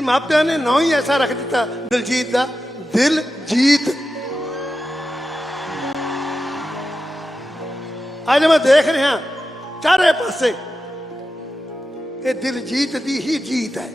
ਵੀ ਮਾਪਿਆਂ ਨੇ ਨਾਂ ਹੀ ਐਸਾ ਰੱਖ ਦਿੱਤਾ, ਦਿਲਜੀਤ ਦਾ ਦਿਲ ਜੀਤ ਅੱਜ ਮੈਂ ਦੇਖ ਰਿਹਾ ਚਾਰੇ ਪਾਸੇ ਇਹ ਦਿਲਜੀਤ ਦੀ ਹੀ ਜੀਤ ਹੈ।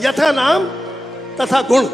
ਯਥਾ ਨਾਮ, ਤਥਾ ਗੁਣ।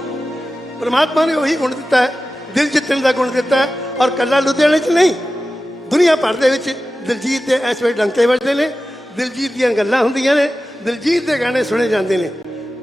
ਪਰਮਾਤਮਾ ਨੇ ਉਹੀ ਗੁਣ ਦਿੱਤਾ ਹੈ ਦਿਲ ਜਿੱਤਣ ਦਾ ਗੁਣ ਦਿੱਤਾ ਹੈ, ਔਰ ਕੱਲਾ ਲੁਧਿਆਣੇ 'ਚ ਨਹੀਂ, ਦੁਨੀਆ ਭਰ ਦੇ ਵਿੱਚ ਦਿਲਜੀਤ ਦੇ ਇਸ ਵੇਲੇ ਡੰਕੇ ਵੱਜਦੇ ਨੇ। ਦਿਲਜੀਤ ਦੀਆਂ ਗੱਲਾਂ ਹੁੰਦੀਆਂ ਨੇ, ਦਿਲਜੀਤ ਦੇ ਗਾਣੇ ਸੁਣੇ ਜਾਂਦੇ ਨੇ।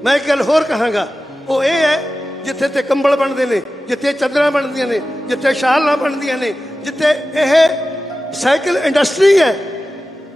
ਮੈਂ ਇੱਕ ਗੱਲ ਹੋਰ ਕਹਾਂਗਾ, ਉਹ ਇਹ ਹੈ, ਜਿੱਥੇ ਤੇ ਕੰਬਲ ਬਣਦੇ ਨੇ, ਜਿੱਥੇ ਚਾਦਰਾਂ ਬਣਦੀਆਂ ਨੇ, ਜਿੱਥੇ ਸ਼ਾਲਾਂ ਬਣਦੀਆਂ ਨੇ, ਜਿੱਥੇ ਇਹ ਸਾਈਕਲ ਇੰਡਸਟਰੀ ਹੈ,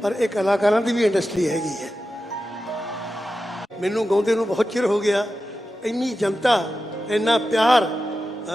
ਪਰ ਇਹ ਕਲਾਕਾਰਾਂ ਦੀ ਵੀ ਇੰਡਸਟਰੀ ਹੈਗੀ ਹੈ। ਮੈਨੂੰ ਗਾਉਂਦੇ ਨੂੰ ਬਹੁਤ ਚਿਰ ਹੋ ਗਿਆ, ਇੰਨੀ ਜਨਤਾ, ਇੰਨਾ ਪਿਆਰ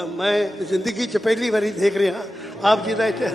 ਮੈਂ ਜ਼ਿੰਦਗੀ 'ਚ ਪਹਿਲੀ ਵਾਰੀ ਦੇਖ ਰਿਹਾ, ਆਪ ਜੀ ਦਾ ਇੱਥੇ।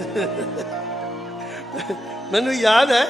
ਮੈਨੂੰ ਯਾਦ ਹੈ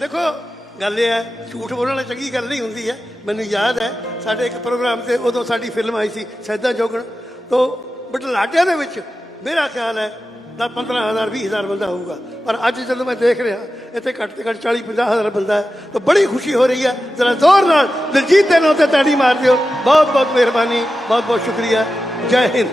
ਦੇਖੋ, ਗੱਲ ਇਹ ਹੈ, ਝੂਠ ਬੋਲਣ ਬੋਲਣਾ ਚੰਗੀ ਗੱਲ ਨਹੀਂ ਹੁੰਦੀ ਹੈ। ਮੈਨੂੰ ਯਾਦ ਹੈ, ਸਾਡੇ ਇੱਕ ਪ੍ਰੋਗਰਾਮ ਤੇ ਉਦੋਂ ਸਾਡੀ ਫਿਲਮ ਆਈ ਸੀ, ਸੈਦਾ ਜੋਗਣ। ਤੋਂ ਬਟਲਾਟਿਆਂ ਦੇ ਵਿੱਚ ਮੇਰਾ ਖਿਆਲ ਹੈ ਦਾ 15000 20000 ਬੰਦਾ ਹੋਊਗਾ। ਪਰ ਅੱਜ ਜਦੋਂ ਮੈਂ ਦੇਖ ਰਿਹਾ, ਇੱਥੇ ਘੱਟ ਤੋਂ ਘੱਟ 40 50000 ਬੰਦਾ ਹੈ, ਤਾਂ ਬੜੀ ਖੁਸ਼ੀ ਹੋ ਰਹੀ ਹੈ। ਜ਼ਰਾ ਜ਼ੋਰ ਨਾਲ, ਦਿਲਜੀਤ ਦੇ ਨਾਂ ਤੇ ਤਾੜੀ ਮਾਰ ਦਿਓ। ਬਹੁਤ ਬਹੁਤ ਮਿਹਰਬਾਨੀ, ਬਹੁਤ ਬਹੁਤ ਸ਼ੁਕਰੀਆ। ਜੈ ਹਿੰਦ।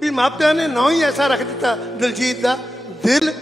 ਵੀ ਮਾਪਿਆਂ ਨੇ ਨਾਂ ਹੀ ਐਸਾ ਰੱਖ ਦਿੱਤਾ ਦਿਲਜੀਤ ਦਾ ਦਿਲ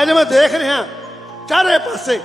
ਅੱਜ ਮੈਂ ਦੇਖ ਰਿਹਾ ਚਾਰੇ ਪਾਸੇ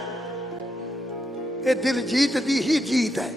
ਇਹ ਦਿਲਜੀਤ ਦੀ ਹੀ ਜੀਤ ਹੈ।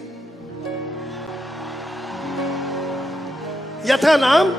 ਯਥਾ ਨਾਮ,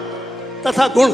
ਤਥਾ ਗੁਣ।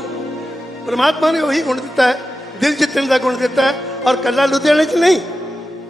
ਪਰਮਾਤਮਾ ਨੇ ਉਹੀ ਗੁਣ ਦਿੱਤਾ ਹੈ, ਦਿਲ ਜਿੱਤਣ ਦਾ ਗੁਣ ਦਿੱਤਾ ਹੈ ਔਰ ਕੱਲਾ ਲੁਧਿਆਣੇ 'ਚ ਨਹੀਂ,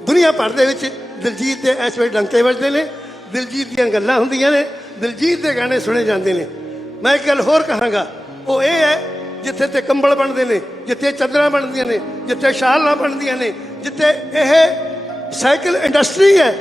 ਦੁਨੀਆ ਭਰ ਦੇ ਵਿੱਚ ਦਿਲਜੀਤ ਦੇ ਇਸ ਵੇਲੇ ਡੰਕੇ ਵੱਜਦੇ ਨੇ, ਦਿਲਜੀਤ ਦੀਆਂ ਗੱਲਾਂ ਹੁੰਦੀਆਂ ਨੇ, ਦਿਲਜੀਤ ਦੇ ਗਾਣੇ ਸੁਣੇ ਜਾਂਦੇ ਨੇ। ਮੈਂ ਇੱਕ ਗੱਲ ਹੋਰ ਕਹਾਂਗਾ, ਉਹ ਇਹ ਹੈ ਜਿੱਥੇ ਤੇ ਕੰਬਲ ਬਣਦੇ ਨੇ, ਜਿੱਥੇ ਚਾਦਰਾਂ ਬਣਦੀਆਂ ਨੇ, ਜਿੱਥੇ ਸ਼ਾਲਾਂ ਬਣਦੀਆਂ ਨੇ, ਜਿੱਥੇ ਇਹ ਸਾਈਕਲ ਇੰਡਸਟਰੀ ਹੈ।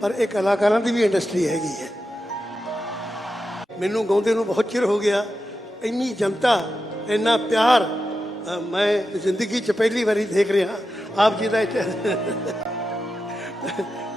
ਪਰ ਇਹ ਕਲਾਕਾਰਾਂ ਦੀ ਵੀ ਇੰਡਸਟਰੀ ਹੈਗੀ ਹੈ। ਮੈਨੂੰ ਗਾਉਂਦੇ ਨੂੰ ਬਹੁਤ ਚਿਰ ਹੋ ਗਿਆ। ਇੰਨੀ ਜਨਤਾ, ਇੰਨਾ ਪਿਆਰ ਮੈਂ ਜ਼ਿੰਦਗੀ 'ਚ ਪਹਿਲੀ ਵਾਰੀ ਦੇਖ ਰਿਹਾ। ਆਪ ਜੀ ਦਾ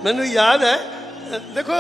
ਮੈਨੂੰ ਯਾਦ ਹੈ। ਦੇਖੋ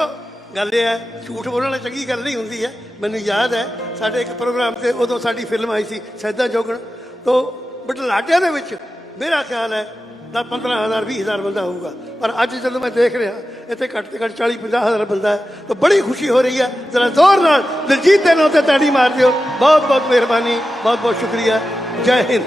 ਗੱਲ ਇਹ ਹੈ, ਝੂਠ ਬੋਲਣ ਬੋਲਣਾ ਚੰਗੀ ਗੱਲ ਨਹੀਂ ਹੁੰਦੀ ਹੈ। ਮੈਨੂੰ ਯਾਦ ਹੈ, ਸਾਡੇ ਇੱਕ ਪ੍ਰੋਗਰਾਮ ਤੇ ਉਦੋਂ ਸਾਡੀ ਫਿਲਮ ਆਈ ਸੀ, ਸੈਦਾ ਜੋਗਣ। ਤੋਂ ਬਟਲਾਟਿਆਂ ਦੇ ਵਿੱਚ ਮੇਰਾ ਖਿਆਲ ਹੈ ਦਾ 15000 20000 ਬੰਦਾ ਹੋਊਗਾ। ਪਰ ਅੱਜ ਜਦੋਂ ਮੈਂ ਦੇਖ ਰਿਹਾ, ਇੱਥੇ ਘੱਟ ਤੋਂ ਘੱਟ 40 50000 ਬੰਦਾ ਹੈ, ਤਾਂ ਬੜੀ ਖੁਸ਼ੀ ਹੋ ਰਹੀ ਹੈ। ਜ਼ਰਾ ਜ਼ੋਰ ਨਾਲ ਦਿਲਜੀਤ ਦੇ ਨਾਂ ਤੇ ਤਾੜੀ ਮਾਰ ਦਿਓ। ਬਹੁਤ ਬਹੁਤ ਮਿਹਰਬਾਨੀ, ਬਹੁਤ ਬਹੁਤ ਸ਼ੁਕਰੀਆ। ਜੈ ਹਿੰਦ।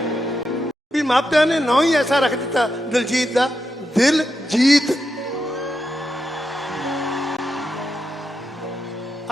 ਵੀ ਮਾਪਿਆਂ ਨੇ ਨਾਂ ਹੀ ਐਸਾ ਰੱਖ ਦਿੱਤਾ ਦਿਲਜੀਤ ਦਾ ਦਿਲ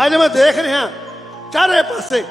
ਅੱਜ ਮੈਂ ਦੇਖ ਰਿਹਾ ਚਾਰੇ ਪਾਸੇ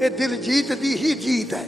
ਇਹ ਦਿਲਜੀਤ ਦੀ ਹੀ ਜੀਤ ਹੈ।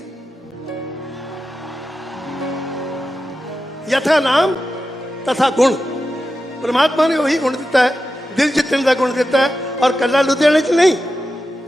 ਯਥਾ ਨਾਮ, ਤਥਾ ਗੁਣ। ਪਰਮਾਤਮਾ ਨੇ ਉਹੀ ਗੁਣ ਦਿੱਤਾ ਹੈ, ਦਿਲ ਜਿੱਤਣ ਦਾ ਗੁਣ ਦਿੱਤਾ ਹੈ ਔਰ ਕੱਲਾ ਲੁਧਿਆਣੇ 'ਚ ਨਹੀਂ,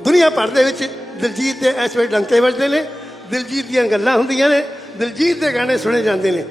ਦੁਨੀਆ ਭਰ ਦੇ ਵਿੱਚ ਦਿਲਜੀਤ ਦੇ ਇਸ ਵੇਲੇ ਡੰਕੇ ਵੱਜਦੇ ਨੇ, ਦਿਲਜੀਤ ਦੀਆਂ ਗੱਲਾਂ ਹੁੰਦੀਆਂ ਨੇ, ਦਿਲਜੀਤ ਦੇ ਗਾਣੇ ਸੁਣੇ ਜਾਂਦੇ ਨੇ।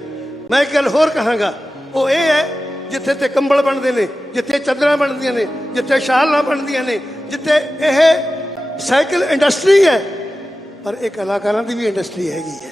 ਮੈਂ ਇੱਕ ਗੱਲ ਹੋਰ ਕਹਾਂਗਾ, ਉਹ ਇਹ ਹੈ ਜਿੱਥੇ ਤੇ ਕੰਬਲ ਬਣਦੇ ਨੇ, ਜਿੱਥੇ ਚਾਦਰਾਂ ਬਣਦੀਆਂ ਨੇ, ਜਿੱਥੇ ਸ਼ਾਲਾਂ ਬਣਦੀਆਂ ਨੇ, ਜਿੱਥੇ ਇਹ ਸਾਈਕਲ ਇੰਡਸਟਰੀ ਹੈ। ਪਰ ਇਹ ਕਲਾਕਾਰਾਂ ਦੀ ਵੀ ਇੰਡਸਟਰੀ ਹੈਗੀ ਹੈ।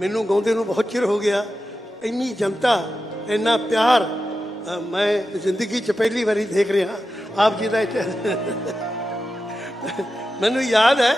ਮੈਨੂੰ ਗਾਉਂਦੇ ਨੂੰ ਬਹੁਤ ਚਿਰ ਹੋ ਗਿਆ। ਇੰਨੀ ਜਨਤਾ, ਇੰਨਾ ਪਿਆਰ ਮੈਂ ਜ਼ਿੰਦਗੀ 'ਚ ਪਹਿਲੀ ਵਾਰੀ ਦੇਖ ਰਿਹਾ। ਆਪ ਜੀ ਦਾ ਮੈਨੂੰ ਯਾਦ ਹੈ।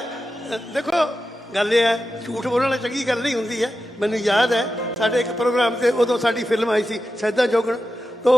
ਦੇਖੋ, ਗੱਲ ਇਹ ਹੈ, ਝੂਠ ਬੋਲਣਾ ਚੰਗੀ ਗੱਲ ਨਹੀਂ ਹੁੰਦੀ ਹੈ। ਮੈਨੂੰ ਯਾਦ ਹੈ ਸਾਡੇ ਇੱਕ ਪ੍ਰੋਗਰਾਮ ਤੇ ਉਦੋਂ ਸਾਡੀ ਫਿਲਮ ਆਈ ਸੀ, ਸੈਦਾ ਜੋਗਣ। ਤੋਂ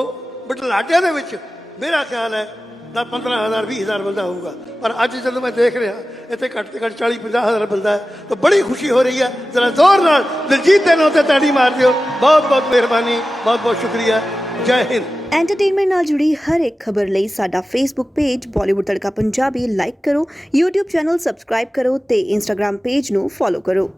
ਬਟਲਾਟਿਆਂ ਦੇ ਵਿੱਚ ਮੇਰਾ ਖਿਆਲ ਹੈ ਦਾ 15000 20000 ਬੰਦਾ ਹੋਊਗਾ। ਪਰ ਅੱਜ ਜਦੋਂ ਮੈਂ ਦੇਖ ਰਿਹਾ, ਇੱਥੇ ਘੱਟ ਤੋਂ ਘੱਟ 40 50000 ਬੰਦਾ ਹੈ, ਤਾਂ ਬੜੀ ਖੁਸ਼ੀ ਹੋ ਰਹੀ ਹੈ। ਜ਼ਰਾ ਜ਼ੋਰ ਨਾਲ ਦਿਲਜੀਤ ਦੇ ਨਾਂ ਤੇ ਤਾੜੀ ਮਾਰ ਦਿਓ। ਬਹੁਤ ਬਹੁਤ ਮਿਹਰਬਾਨੀ, ਬਹੁਤ ਬਹੁਤ ਸ਼ੁਕਰੀਆ। ਜੈ ਹਿੰਦ। ਐਂਟਰਟੇਨਮੈਂਟ ਨਾਲ ਜੁੜੀ ਹਰ ਇੱਕ ਖਬਰ ਲਈ ਸਾਡਾ Facebook page Bollywood Tadka Punjabi like ਕਰੋ, YouTube ਚੈਨਲ ਸਬਸਕ੍ਰਾਈਬ ਕਰੋ ਤੇ Instagram ਪੇਜ ਨੂੰ ਫੋਲੋ ਕਰੋ।